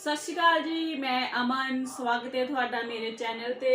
ਸਤਿ ਸ਼੍ਰੀ ਅਕਾਲ ਜੀ, ਮੈਂ ਅਮਨ, ਸਵਾਗਤ ਹੈ ਤੁਹਾਡਾ ਮੇਰੇ ਚੈਨਲ ਤੇ।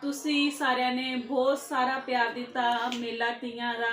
ਤੁਸੀਂ ਸਾਰਿਆਂ ਨੇ ਬਹੁਤ ਸਾਰਾ ਪਿਆਰ ਦਿੱਤਾ ਮੇਲਾ ਤੀਆਂ ਦਾ,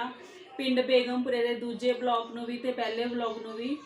ਪਿੰਡ ਬੇਗਮਪੁਰੇ ਦੇ ਦੂਜੇ ਵਲੌਗ ਨੂੰ ਵੀ ਤੇ ਪਹਿਲੇ ਵਲੌਗ ਨੂੰ ਵੀ।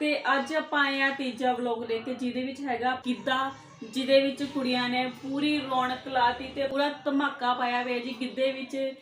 ਤੇ ਅੱਜ ਆਪਾਂ ਆਏ ਆ ਤੀਜਾ ਵਲੌਗ ਲੈ ਕੇ, ਜਿਹਦੇ ਵਿੱਚ ਹੈਗਾ ਗਿੱਧਾ, ਜਿਹਦੇ ਵਿੱਚ ਕੁੜੀਆਂ ਨੇ ਪੂਰੀ ਰੌਣਕ ਲਾਤੀ ਤੇ ਪੂਰਾ ਧਮਾਕਾ ਪਾਇਆ ਹੋਇਆ ਜੀ ਗਿੱਧੇ ਵਿੱਚ।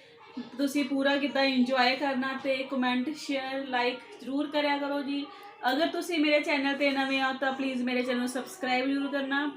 ਤੁਸੀਂ ਪੂਰਾ ਕਿਦਾਂ ਇੰਜੋਏ ਕਰਨਾ ਤੇ ਕਮੈਂਟ ਸ਼ੇਅਰ ਲਾਈਕ ਜ਼ਰੂਰ ਕਰਿਆ ਕਰੋ ਜੀ। ਅਗਰ ਤੁਸੀਂ ਮੇਰੇ ਚੈਨਲ ਤੇ ਨਵੇਂ ਹੋ ਤਾਂ ਪਲੀਜ਼ ਮੇਰੇ ਚੈਨਲ ਨੂੰ ਸਬਸਕ੍ਰਾਈਬ ਜ਼ਰੂਰ ਕਰਨਾ,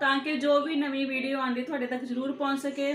ਤਾਂ ਕਿ ਜੋ ਵੀ ਨਵੀਂ ਵੀਡੀਓ ਆਉਂਦੀ ਤੁਹਾਡੇ ਤੱਕ ਜ਼ਰੂਰ ਪਹੁੰਚ ਸਕੇ।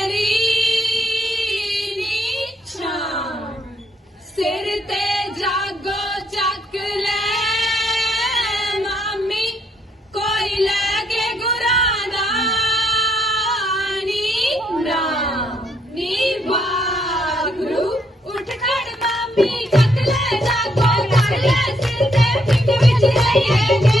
Thank you.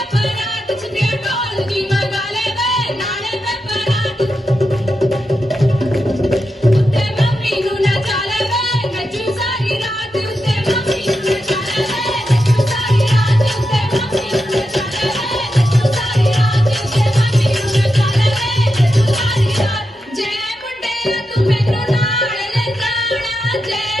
birthday!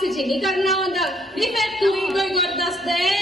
ਤੈਨੂੰ ਤਾਂ ਖਸਮਾਂ ਨੂੰ ਬਸ ਜੀ ਨਹੀਂ ਕਰਨਾ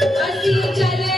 ਕਾਲੋ ਕੋ